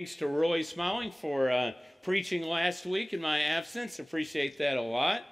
Thanks to Roy Smiling for uh, preaching last week in my absence. Appreciate that a lot.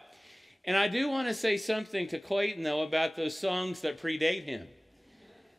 And I do want to say something to Clayton, though, about those songs that predate him.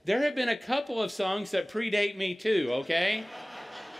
There have been a couple of songs that predate me, too, okay?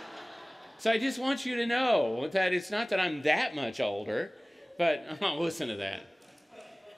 so I just want you to know that it's not that I'm that much older, but oh, listen to that.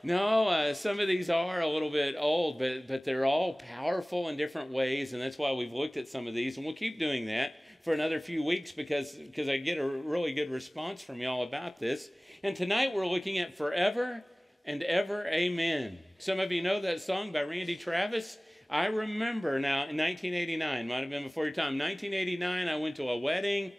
No, uh, some of these are a little bit old, but, but they're all powerful in different ways, and that's why we've looked at some of these, and we'll keep doing that for another few weeks because, because I get a really good response from y'all about this. And tonight we're looking at Forever and Ever Amen. Some of you know that song by Randy Travis. I remember now in 1989, might have been before your time. 1989, I went to a wedding,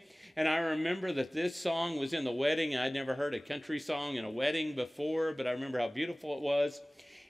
and I remember that this song was in the wedding. I'd never heard a country song in a wedding before, but I remember how beautiful it was.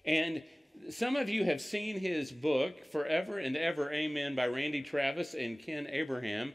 And some of you have seen his book, Forever and Ever Amen, by Randy Travis and Ken Abraham.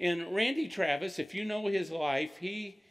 And Randy Travis, if you know his life, he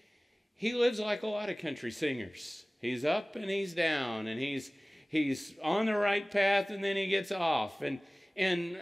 he lives like a lot of country singers. He's up and he's down, and he's he's on the right path, and then he gets off. And and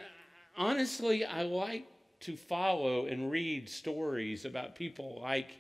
honestly, I like to follow and read stories about people like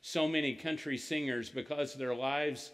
so many country singers because their lives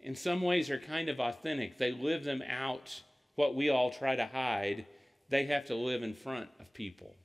in some ways are kind of authentic. They live them out, what we all try to hide, they have to live in front of people.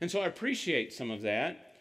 And so I appreciate some of that.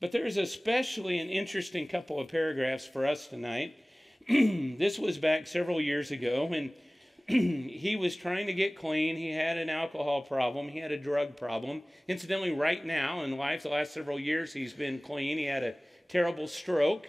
But there's especially an interesting couple of paragraphs for us tonight. this was back several years ago when he was trying to get clean. He had an alcohol problem, he had a drug problem. Incidentally, right now in life, the last several years, he's been clean. He had a terrible stroke.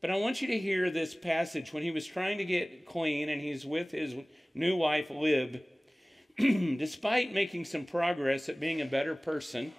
But I want you to hear this passage when he was trying to get clean and he's with his new wife, Lib. Despite making some progress at being a better person,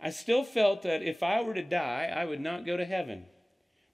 I still felt that if I were to die, I would not go to heaven.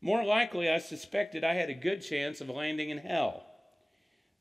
More likely, I suspected I had a good chance of landing in hell.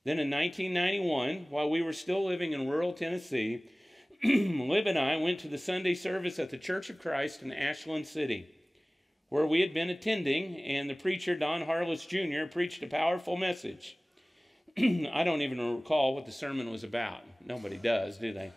Then in 1991, while we were still living in rural Tennessee, Lib and I went to the Sunday service at the Church of Christ in Ashland City where we had been attending, and the preacher, Don Harless Jr., preached a powerful message. I don't even recall what the sermon was about. Nobody does, do they?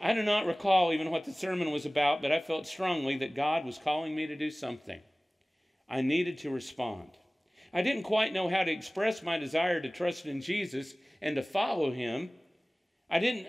I do not recall even what the sermon was about, but I felt strongly that God was calling me to do something. I needed to respond. I didn't quite know how to express my desire to trust in Jesus and to follow him. I didn't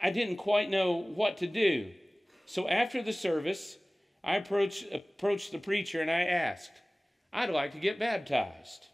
I didn't quite know what to do. So after the service, I approached, approached the preacher and I asked, I'd like to get baptized.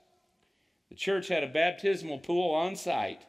The church had a baptismal pool on site,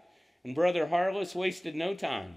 and Brother Harless wasted no time.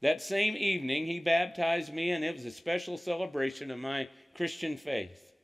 That same evening, he baptized me, and it was a special celebration of my Christian faith.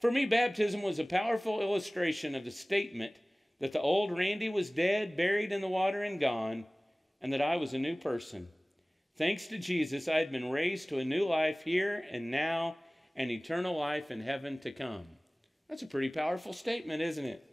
For me, baptism was a powerful illustration of the statement that the old Randy was dead, buried in the water, and gone, and that I was a new person. Thanks to Jesus, I had been raised to a new life here and now and eternal life in heaven to come. That's a pretty powerful statement, isn't it?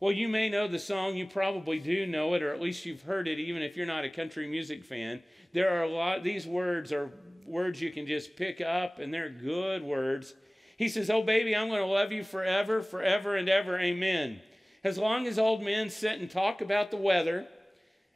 Well, you may know the song, you probably do know it, or at least you've heard it, even if you're not a country music fan. There are a lot, these words are words you can just pick up, and they're good words. He says, Oh, baby, I'm going to love you forever, forever and ever. Amen. As long as old men sit and talk about the weather,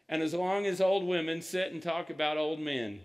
and as long as old women sit and talk about old men.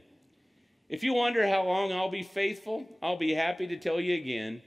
If you wonder how long I'll be faithful, I'll be happy to tell you again.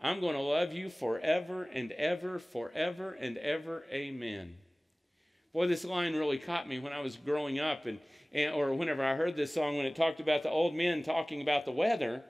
I'm going to love you forever and ever, forever and ever. Amen. Boy, this line really caught me when I was growing up, and, and or whenever I heard this song when it talked about the old men talking about the weather.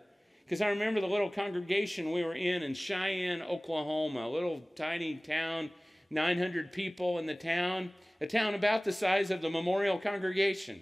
Because I remember the little congregation we were in in Cheyenne, Oklahoma, a little tiny town, 900 people in the town, a town about the size of the memorial congregation.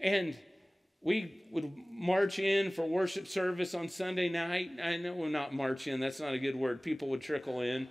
And we would march in for worship service on Sunday night. I know we're not march in, that's not a good word. People would trickle in.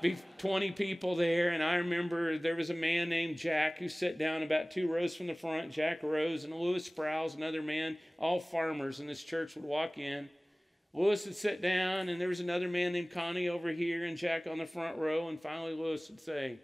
Be 20 people there, and I remember there was a man named Jack who sat down about two rows from the front. Jack Rose and Lewis Sprouse, another man, all farmers in this church would walk in. Lewis would sit down, and there was another man named Connie over here, and Jack on the front row. And finally, Lewis would say,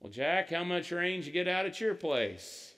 Well, Jack, how much rain did you get out at your place?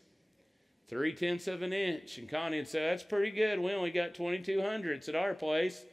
Three tenths of an inch. And Connie would say, That's pretty good. We only got 22 hundredths at our place.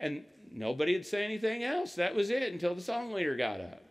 And nobody would say anything else. That was it until the song leader got up.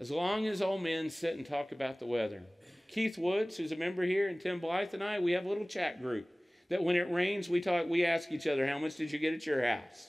As long as old men sit and talk about the weather. Keith Woods, who's a member here, and Tim Blythe and I, we have a little chat group that when it rains, we talk, we ask each other, how much did you get at your house?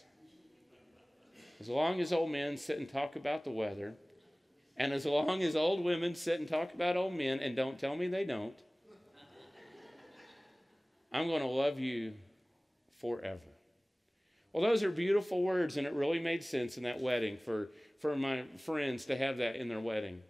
As long as old men sit and talk about the weather, and as long as old women sit and talk about old men and don't tell me they don't, I'm going to love you forever. Well, those are beautiful words, and it really made sense in that wedding for, for my friends to have that in their wedding.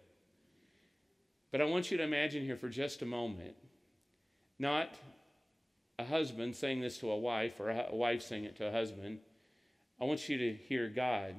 But I want you to imagine here for just a moment not a husband saying this to a wife or a wife saying it to a husband. I want you to hear God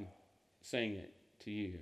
saying it to you.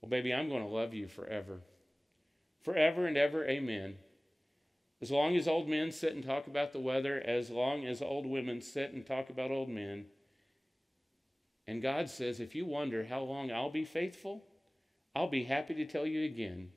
Well, baby, I'm going to love you forever. Forever and ever, amen. As long as old men sit and talk about the weather, as long as old women sit and talk about old men. And God says, if you wonder how long I'll be faithful, I'll be happy to tell you again.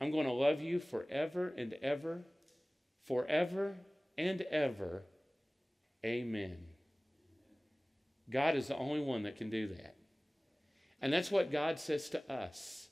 I'm going to love you forever and ever, forever and ever. Amen. God is the only one that can do that. And that's what God says to us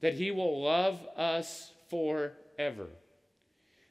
that He will love us forever.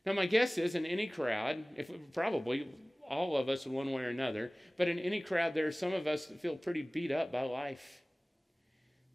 Now, my guess is in any crowd, if probably all of us in one way or another, but in any crowd, there are some of us that feel pretty beat up by life.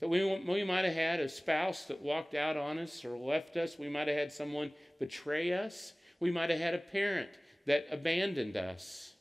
That we, we might have had a spouse that walked out on us or left us. We might have had someone betray us. We might have had a parent that abandoned us.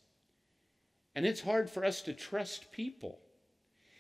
And it's hard for us to trust people.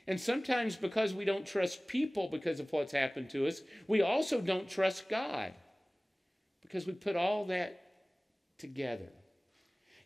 And sometimes, because we don't trust people because of what's happened to us, we also don't trust God because we put all that together.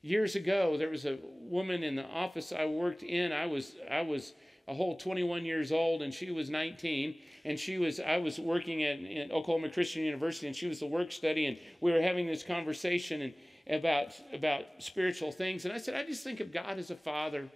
Years ago, there was a woman in the office I worked in. I was, I was a whole 21 years old, and she was 19. And she was, I was working at, Oklahoma Christian University, and she was the work study, and we were having this conversation and about about spiritual things. And I said, I just think of God as a father.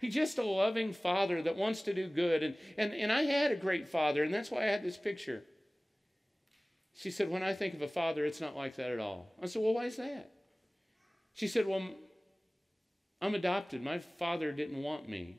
He's just a loving father that wants to do good. And, and, and I had a great father, and that's why I had this picture. She said, When I think of a father, it's not like that at all. I said, Well, why is that? She said, Well, I'm adopted. My father didn't want me.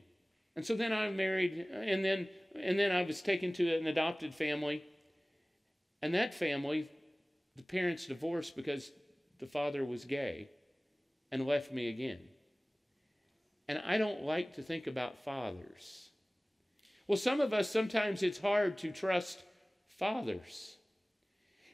And so then I married, and then, and then I was taken to an adopted family. And that family, the parents divorced because the father was gay and left me again. And I don't like to think about fathers. Well, some of us, sometimes it's hard to trust fathers.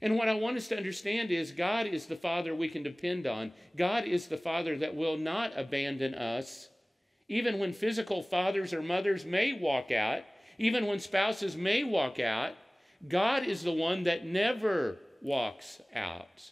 And what I want us to understand is God is the Father we can depend on. God is the Father that will not abandon us, even when physical fathers or mothers may walk out, even when spouses may walk out. God is the one that never walks out.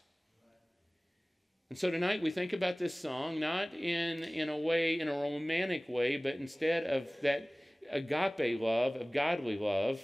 And so tonight we think about this song not in, in a way, in a romantic way, but instead of that agape love, of godly love,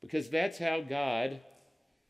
because that's how God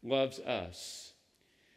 loves us.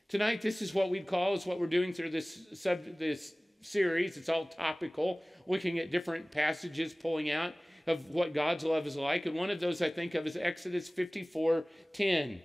Tonight, this is what we'd call, is what we're doing through this, sub, this series. It's all topical, looking at different passages, pulling out of what God's love is like. And one of those I think of is Exodus 54 10,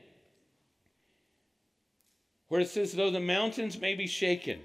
where it says, Though the mountains may be shaken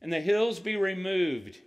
and the hills be removed,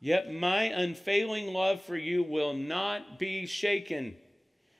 yet my unfailing love for you will not be shaken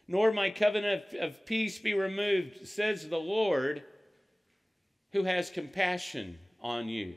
nor my covenant of peace be removed, says the Lord, who has compassion on you.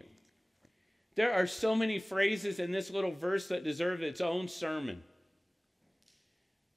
There are so many phrases in this little verse that deserve its own sermon.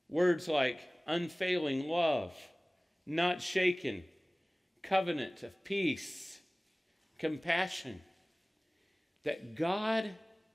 Words like unfailing love, not shaken, covenant of peace, compassion. That God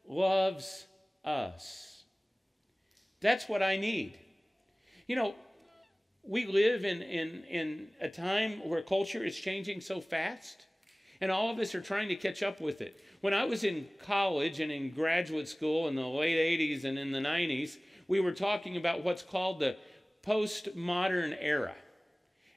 loves us. That's what I need. You know, we live in, in, in a time where culture is changing so fast, and all of us are trying to catch up with it. When I was in college and in graduate school in the late 80s and in the 90s, we were talking about what's called the postmodern era.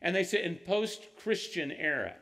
And they said in post Christian era.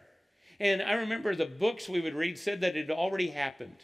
And I remember the books we would read said that it had already happened.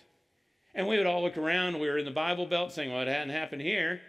And we would all look around. We were in the Bible Belt saying, well, it hadn't happened here.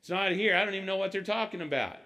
It's not here. I don't even know what they're talking about.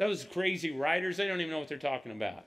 Those crazy writers, they don't even know what they're talking about.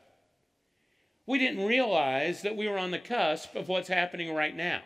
We didn't realize that we were on the cusp of what's happening right now.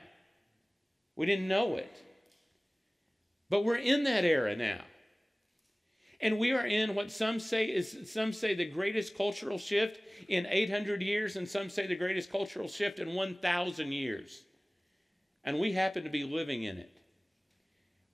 We didn't know it. But we're in that era now. And we are in what some say is some say the greatest cultural shift in 800 years and some say the greatest cultural shift in 1000 years. And we happen to be living in it.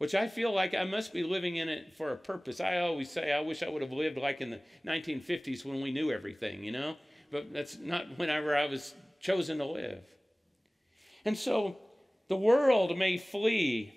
Which I feel like I must be living in it for a purpose. I always say, I wish I would have lived like in the 1950s when we knew everything, you know? But that's not whenever I was chosen to live. And so the world may flee,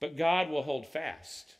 but God will hold fast.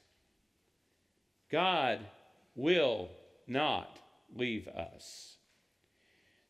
God will not leave us.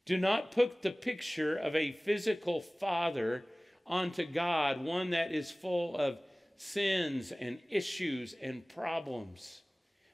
Do not put the picture of a physical father onto God, one that is full of sins and issues and problems.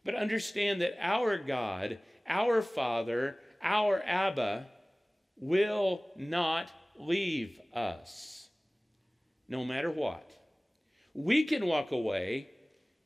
But understand that our God, our Father, our Abba, will not leave us, no matter what. We can walk away,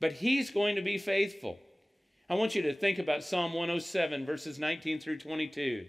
but He's going to be faithful. I want you to think about Psalm 107, verses 19 through 22.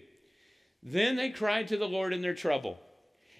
Then they cried to the Lord in their trouble,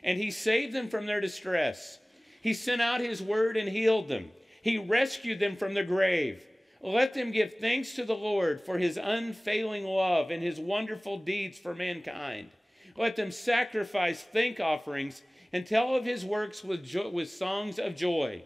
and He saved them from their distress. He sent out His word and healed them. He rescued them from the grave. Let them give thanks to the Lord for His unfailing love and His wonderful deeds for mankind. Let them sacrifice thank offerings and tell of His works with, jo- with songs of joy.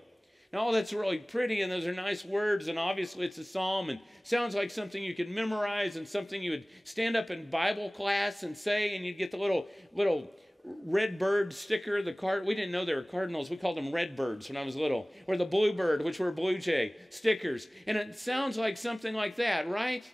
Now, all that's really pretty, and those are nice words, and obviously it's a psalm, and sounds like something you could memorize and something you would stand up in Bible class and say, and you'd get the little little red bird sticker. The card we didn't know they were cardinals. We called them red birds when I was little, or the blue bird, which were blue jay stickers. And it sounds like something like that, right?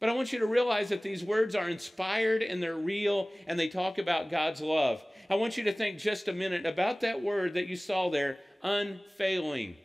But I want you to realize that these words are inspired and they're real, and they talk about God's love. I want you to think just a minute about that word that you saw there, unfailing.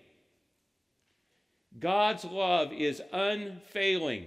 God's love is unfailing.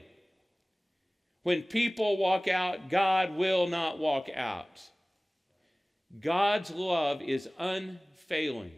When people walk out, God will not walk out. God's love is unfailing.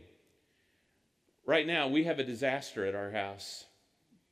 Right now, we have a disaster at our house.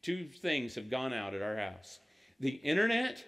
Two things have gone out at our house the internet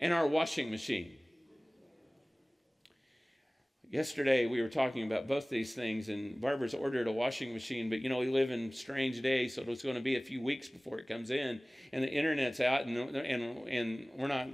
and our washing machine. Yesterday, we were talking about both these things, and Barbara's ordered a washing machine, but you know, we live in strange days, so it's going to be a few weeks before it comes in, and the internet's out, and, and, and we're not,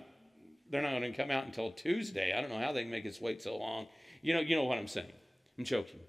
they're not going to come out until Tuesday. I don't know how they can make us wait so long. You know, you know what I'm saying. I'm joking.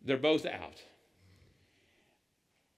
They're both out.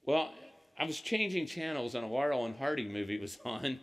Well, I was changing channels, and a Laurel and Hardy movie was on,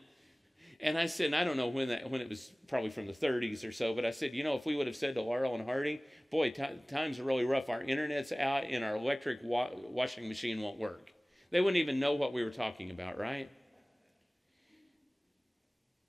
and I said, and I don't know when that when it was probably from the 30s or so, but I said, you know, if we would have said to Laurel and Hardy, boy, t- times are really rough. Our internet's out, and our electric wa- washing machine won't work. They wouldn't even know what we were talking about, right?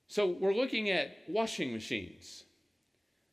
So we're looking at washing machines.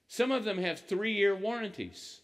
Some of them have three year warranties.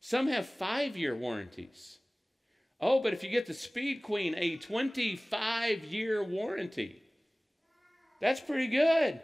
Some have five year warranties. Oh, but if you get the Speed Queen, a 25 year warranty. That's pretty good.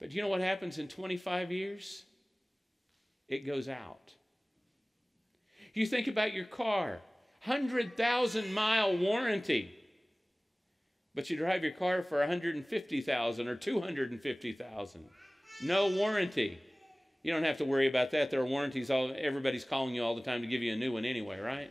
But you know what happens in 25 years? It goes out. You think about your car, 100,000 mile warranty. But you drive your car for 150,000 or 250,000. No warranty. You don't have to worry about that. There are warranties. All, everybody's calling you all the time to give you a new one anyway, right?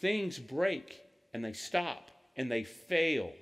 Things break and they stop and they fail.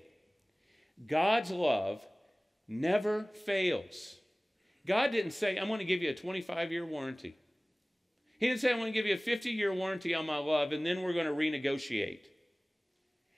God's love never fails. God didn't say, I'm going to give you a 25 year warranty. He didn't say, I'm going to give you a 50 year warranty on my love and then we're going to renegotiate.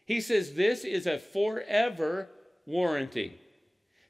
He says, This is a forever warranty,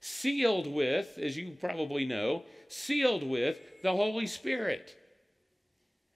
sealed with, as you probably know, sealed with the Holy Spirit.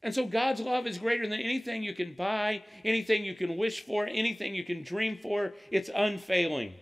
And so God's love is greater than anything you can buy, anything you can wish for, anything you can dream for. It's unfailing.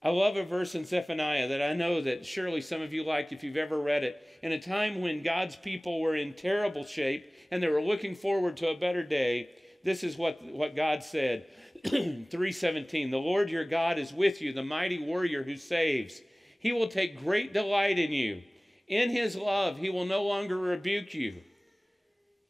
I love a verse in Zephaniah that I know that surely some of you like if you've ever read it. In a time when God's people were in terrible shape and they were looking forward to a better day, this is what, what God said. 317 The Lord your God is with you, the mighty warrior who saves. He will take great delight in you. In his love, he will no longer rebuke you.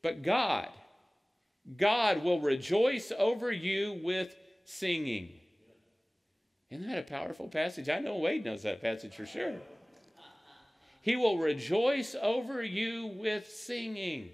But God, God will rejoice over you with singing. Isn't that a powerful passage? I know Wade knows that passage for sure. He will rejoice over you with singing.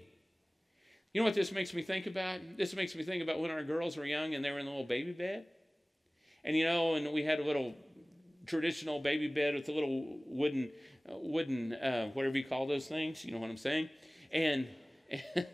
You know what this makes me think about? This makes me think about when our girls were young and they were in the little baby bed. And you know, and we had a little traditional baby bed with a little wooden wooden, uh, whatever you call those things. You know what I'm saying? And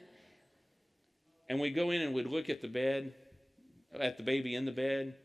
and we go in and we'd look at the bed, at the baby in the bed,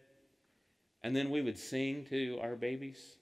and then we would sing to our babies.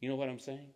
You know what I'm saying?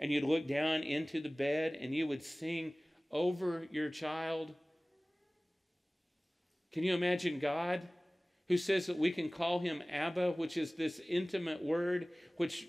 And you'd look down into the bed and you would sing over your child. Can you imagine God who says that we can call him Abba, which is this intimate word, which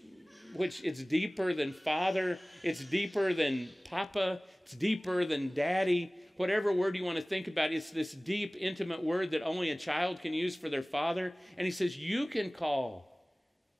which it's deeper than father, it's deeper than papa, it's deeper than daddy. Whatever word you want to think about, it's this deep, intimate word that only a child can use for their father. And he says, You can call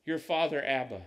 your father Abba.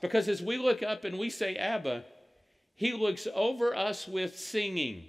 Because as we look up and we say Abba, he looks over us with singing.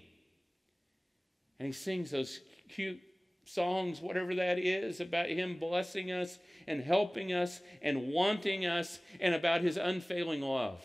And he sings those cute songs, whatever that is, about him blessing us and helping us and wanting us and about his unfailing love.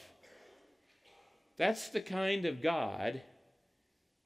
That's the kind of God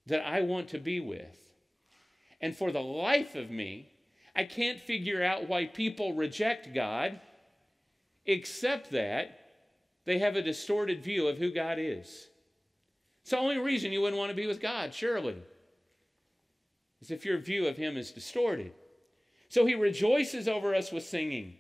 that I want to be with. And for the life of me, I can't figure out why people reject God, except that they have a distorted view of who God is. It's the only reason you wouldn't want to be with God, surely, is if your view of Him is distorted. So He rejoices over us with singing.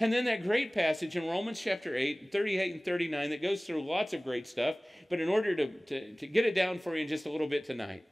And then that great passage in Romans chapter 8, 38 and 39, that goes through lots of great stuff. But in order to, to, to get it down for you in just a little bit tonight,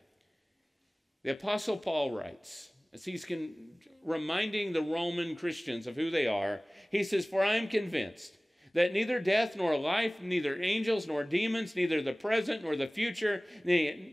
the Apostle Paul writes, as he's con- reminding the Roman Christians of who they are, he says, For I am convinced that neither death nor life, neither angels nor demons, neither the present nor the future,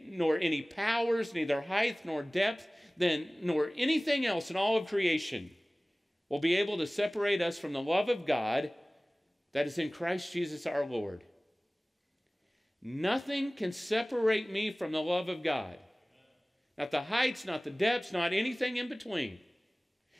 nor any powers, neither height nor depth, then nor anything else in all of creation will be able to separate us from the love of God that is in Christ Jesus our Lord. Nothing can separate me from the love of God. Not the heights, not the depths, not anything in between.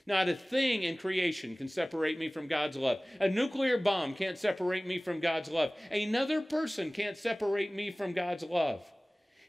Not a thing in creation can separate me from God's love. A nuclear bomb can't separate me from God's love. Another person can't separate me from God's love.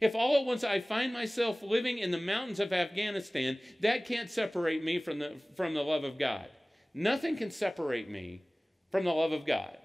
If all at once I find myself living in the mountains of Afghanistan, that can't separate me from the, from the love of God. Nothing can separate me from the love of God.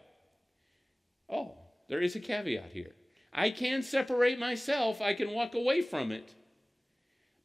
Oh, there is a caveat here. I can separate myself, I can walk away from it.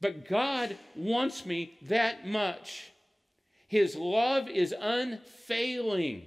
But God wants me that much. His love is unfailing.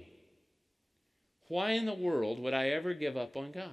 Why in the world would I ever give up on God?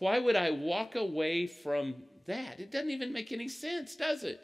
Why would I walk away from that? It doesn't even make any sense, does it?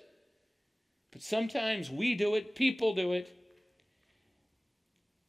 But sometimes we do it, people do it.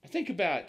I think about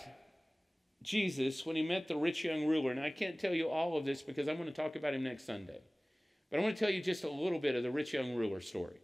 Jesus when he met the rich young ruler. And I can't tell you all of this because I'm going to talk about him next Sunday. But I want to tell you just a little bit of the rich young ruler story.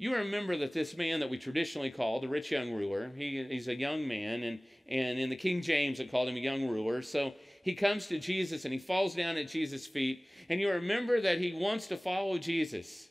You remember that this man that we traditionally call the rich young ruler, he, he's a young man, and, and in the King James it called him a young ruler. So he comes to Jesus and he falls down at Jesus' feet. And you remember that he wants to follow Jesus.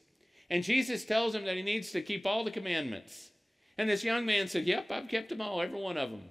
And Jesus tells him that he needs to keep all the commandments. And this young man said, Yep, I've kept them all, every one of them.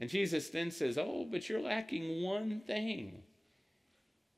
And Jesus then says, Oh, but you're lacking one thing.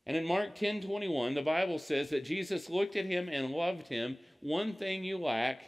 And in Mark 10 21, the Bible says that Jesus looked at him and loved him one thing you lack.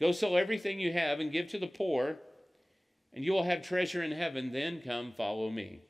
Go sell everything you have and give to the poor, and you will have treasure in heaven. Then come follow me.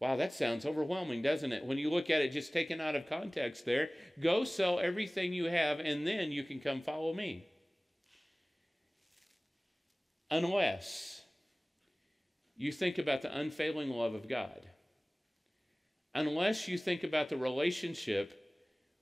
Wow, that sounds overwhelming, doesn't it? When you look at it just taken out of context there, go sell everything you have, and then you can come follow me. Unless you think about the unfailing love of God, unless you think about the relationship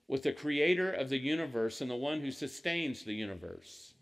with the creator of the universe and the one who sustains the universe.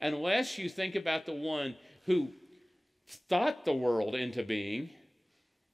Unless you think about the one who thought the world into being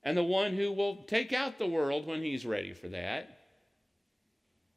and the one who will take out the world when he's ready for that,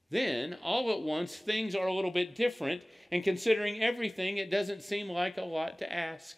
then all at once things are a little bit different. And considering everything, it doesn't seem like a lot to ask.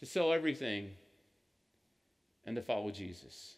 To sell everything and to follow Jesus.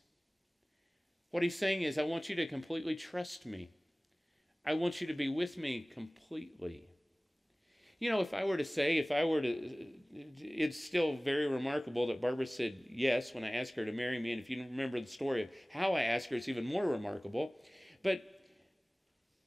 What he's saying is, I want you to completely trust me. I want you to be with me completely. You know, if I were to say, if I were to, it's still very remarkable that Barbara said yes when I asked her to marry me. And if you remember the story of how I asked her, it's even more remarkable. But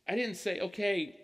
I didn't say, okay,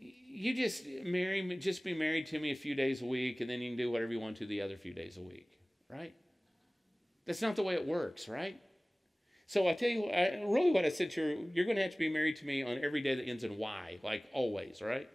you just marry me, just be married to me a few days a week, and then you can do whatever you want to the other few days a week, right? That's not the way it works, right? So I tell you, I, really, what I said to her, you're going to have to be married to me on every day that ends in Y, like always, right?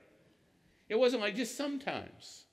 It wasn't like just sometimes,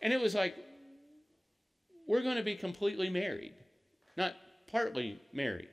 and it was like we're going to be completely married, not partly married.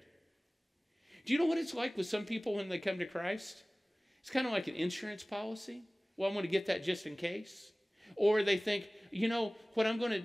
Do you know what it's like with some people when they come to Christ? It's kind of like an insurance policy. Well, I'm going to get that just in case. Or they think, you know, what I'm going to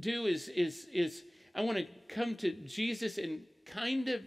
do is is is I want to come to Jesus and kind of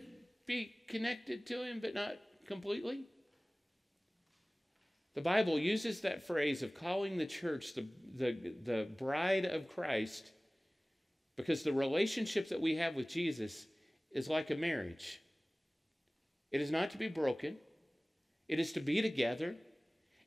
be connected to him, but not completely. The Bible uses that phrase of calling the church the, the, the bride of Christ because the relationship that we have with Jesus is like a marriage. It is not to be broken, it is to be together.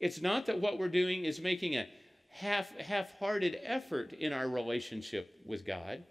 It's not that what we're doing is making a half half hearted effort in our relationship with God.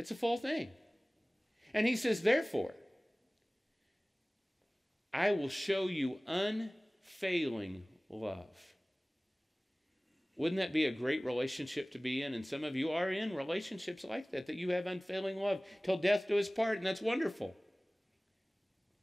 It's a full thing. And he says, therefore, I will show you unfailing love. Wouldn't that be a great relationship to be in? And some of you are in relationships like that, that you have unfailing love till death do us part, and that's wonderful.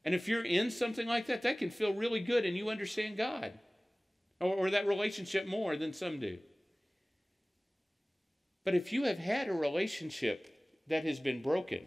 And if you're in something like that, that can feel really good and you understand God or, or that relationship more than some do. But if you have had a relationship that has been broken,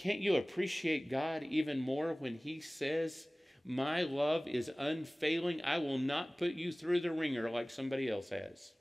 can't you appreciate God even more when He says, My love is unfailing? I will not put you through the wringer like somebody else has.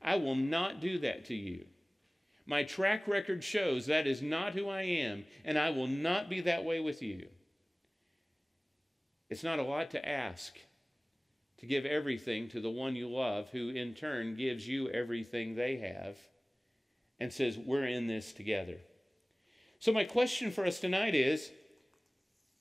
I will not do that to you. My track record shows that is not who I am, and I will not be that way with you. It's not a lot to ask to give everything to the one you love, who in turn gives you everything they have and says, We're in this together. So, my question for us tonight is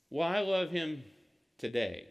Will I love him today?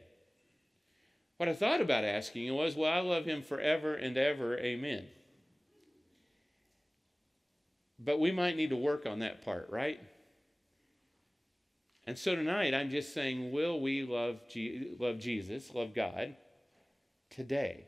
What I thought about asking was, Will I love him forever and ever? Amen. But we might need to work on that part, right? And so tonight, I'm just saying, will we love, Je- love Jesus, love God today?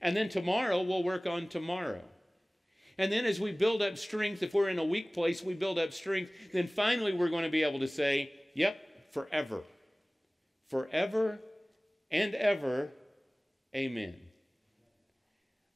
And then tomorrow, we'll work on tomorrow. And then as we build up strength, if we're in a weak place, we build up strength, then finally we're going to be able to say, yep, forever. Forever and ever, amen.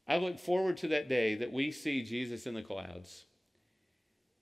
I look forward to that day that we see Jesus in the clouds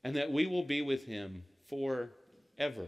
and that we will be with him forever.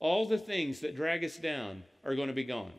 All the things that drag us down are going to be gone.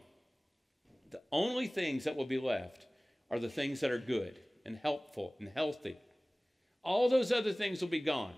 The only things that will be left are the things that are good and helpful and healthy. All those other things will be gone.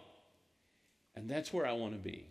And that's where I want to be.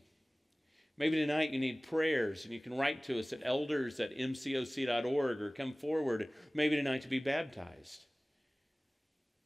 Maybe tonight you need prayers and you can write to us at elders at mcoc.org or come forward maybe tonight to be baptized.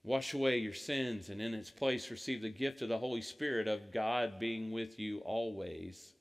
Wash away your sins and in its place receive the gift of the Holy Spirit of God being with you always,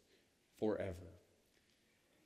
forever.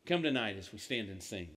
Come tonight as we stand and sing.